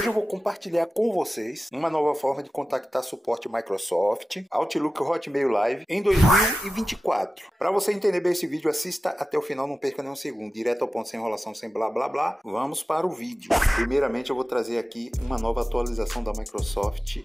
Hoje eu vou compartilhar com vocês uma nova forma de contactar suporte Microsoft, Outlook Hotmail Live em 2024. Para você entender bem esse vídeo, assista até o final, não perca nenhum segundo. Direto ao ponto, sem enrolação, sem blá blá blá. Vamos para o vídeo. Primeiramente eu vou trazer aqui uma nova atualização da Microsoft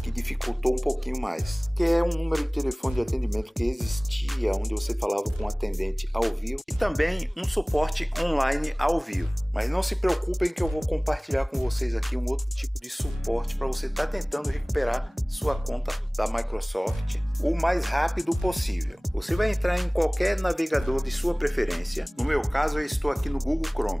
que dificultou um pouquinho mais, que é um número de telefone de atendimento que existia, onde você falava com atendente ao vivo e também um suporte online ao vivo. Mas não se preocupem que eu vou compartilhar com vocês aqui um outro tipo de suporte para você estar tá tentando recuperar sua conta da Microsoft o mais rápido possível. Você vai entrar em qualquer navegador de sua preferência. No meu caso, eu estou aqui no Google Chrome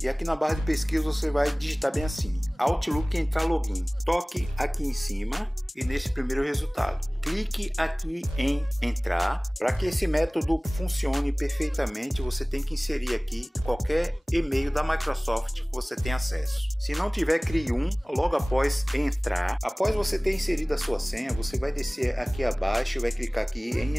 e aqui na barra de pesquisa você vai digitar bem assim: Outlook entrar login. Toque aqui em cima e nesse primeiro resultado. Clique aqui em entrar. Para que esse método funcione perfeitamente, você tem que inserir aqui qualquer e-mail da Microsoft que você tem acesso. Se não tiver, crie um logo após entrar. Após você ter inserido a sua senha, você vai descer aqui abaixo e vai clicar aqui em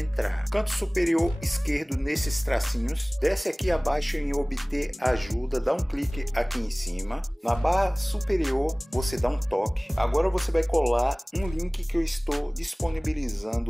entrar. Canto superior esquerdo nesses tracinhos, desce aqui abaixo em obter ajuda, dá um clique aqui em cima. Na barra superior, você dá um toque. Agora você vai colar um link que eu estou disponibilizando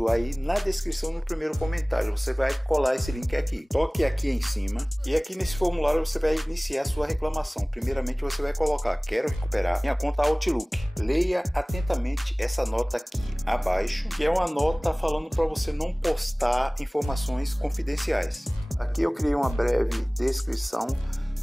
aí na descrição no primeiro comentário. Você vai colar esse link aqui. Toque aqui em cima e aqui nesse formulário você vai iniciar sua reclamação. Primeiramente você vai colocar quero recuperar minha conta Outlook. Leia atentamente essa nota aqui abaixo, que é uma nota falando para você não postar informações confidenciais. Aqui eu criei uma breve descrição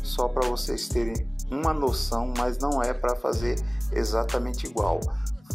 só para vocês terem uma noção, mas não é para fazer exatamente igual.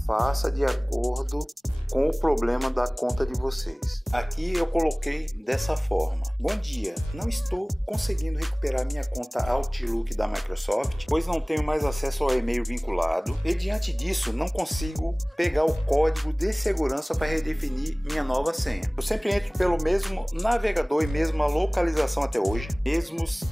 Faça de acordo com o problema da conta de vocês. Aqui eu coloquei dessa forma. Bom dia, não estou conseguindo recuperar minha conta Outlook da Microsoft, pois não tenho mais acesso ao e-mail vinculado e diante disso não consigo pegar o código de segurança para redefinir minha nova senha. Eu sempre entro pelo mesmo navegador e mesma localização até hoje, mesmos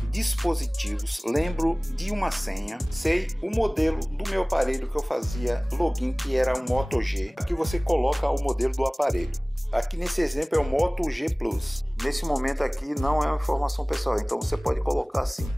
dispositivos, lembro de uma senha, sei o modelo do meu aparelho que eu fazia login que era um Moto G. Aqui você coloca o modelo do aparelho. Aqui nesse exemplo é o Moto G Plus. Nesse momento aqui não é uma informação pessoal, então você pode colocar assim.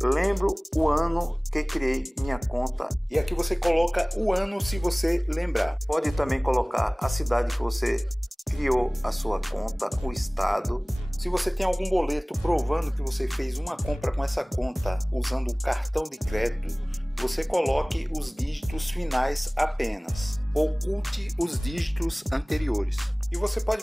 Lembro o ano que criei minha conta. E aqui você coloca o ano se você lembrar. Pode também colocar a cidade que você criou a sua conta, o estado. Se você tem algum boleto provando que você fez uma compra com essa conta usando o cartão de crédito, você coloque os dígitos finais apenas. Oculte os dígitos anteriores. E você pode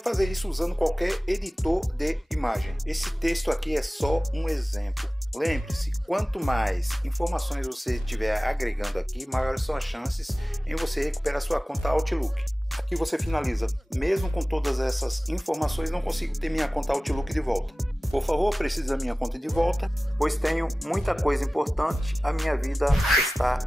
fazer isso usando qualquer editor de imagem. Esse texto aqui é só um exemplo. Lembre-se, quanto mais informações você estiver agregando aqui, maiores são as chances em você recuperar sua conta Outlook. Aqui você finaliza. Mesmo com todas essas informações, não consigo ter minha conta Outlook de volta. Por favor, preciso da minha conta de volta, pois tenho muita coisa importante. A minha vida está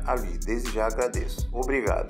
ali. Desde já agradeço. Obrigado.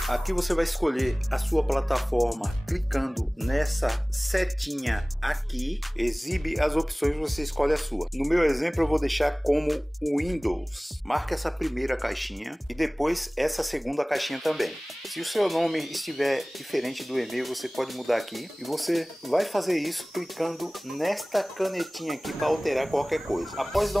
Aqui você vai escolher a sua plataforma clicando nessa setinha aqui. Exibe as opções, você escolhe a sua. No meu exemplo, eu vou deixar como Windows. Marca essa primeira caixinha e depois essa segunda caixinha também. Se o seu nome estiver diferente do e-mail, você pode mudar aqui e você vai fazer isso clicando nesta canetinha aqui para alterar qualquer coisa. Após dar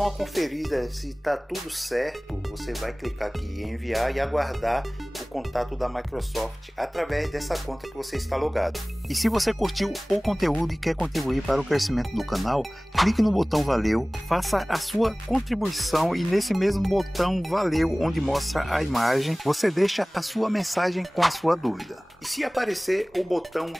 uma conferida se está tudo certo, você vai clicar aqui em enviar e aguardar contato da Microsoft através dessa conta que você está logado. E se você curtiu o conteúdo e quer contribuir para o crescimento do canal, clique no botão valeu, faça a sua contribuição e nesse mesmo botão valeu onde mostra a imagem, você deixa a sua mensagem com a sua dúvida. E se aparecer o botão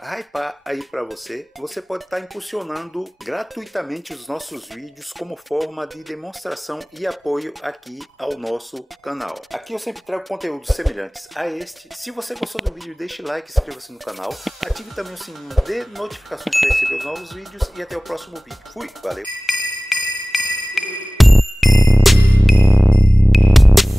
hypar aí para você, você pode estar tá impulsionando gratuitamente os nossos vídeos como forma de demonstração e apoio aqui ao nosso canal. Aqui eu sempre trago conteúdos semelhantes a este. Se você gostou do vídeo, deixe like, inscreva-se no canal, ative também o sininho de notificações para receber os novos vídeos e até o próximo vídeo. Fui, valeu!